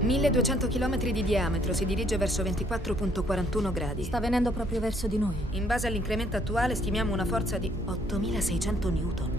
1200 km di diametro, si dirige verso 24.41 gradi. Sta venendo proprio verso di noi. In base all'incremento attuale stimiamo una forza di 8600 newton.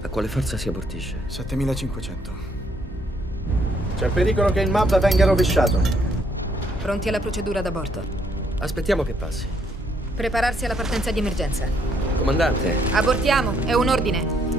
A quale forza si abortisce? 7500. C'è il pericolo che il MAP venga rovesciato. Pronti alla procedura da bordo. Aspettiamo che passi. Prepararsi alla partenza di emergenza. Comandante, Abortiamo, è un ordine.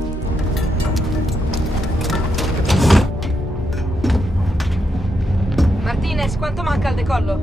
Martinez, quanto manca al decollo?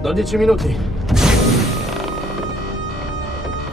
12 minuti.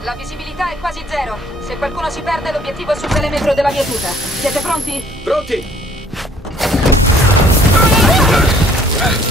La visibilità è quasi zero. Se qualcuno si perde, l'obiettivo è sul telemetro della mia tuta. Siete pronti? Pronti?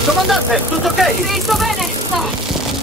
Comandante, tutto ok? Sì, sto bene! Oh.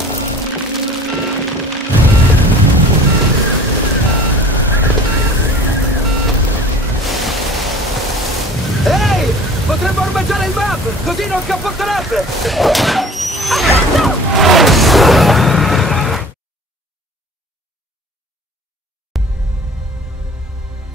Potremmo ormeggiare il MAP, così non cappotterebbe!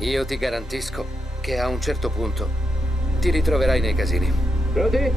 io ti garantisco che a un certo punto ti ritroverai nei casini. Pronti?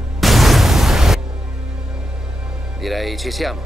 Direi ci siamo.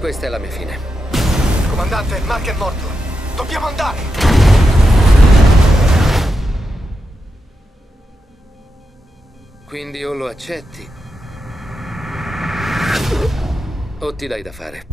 Questa è la mia fine. Comandante, Mark è morto. Dobbiamo andare! Quindi o lo accetti o ti dai da fare.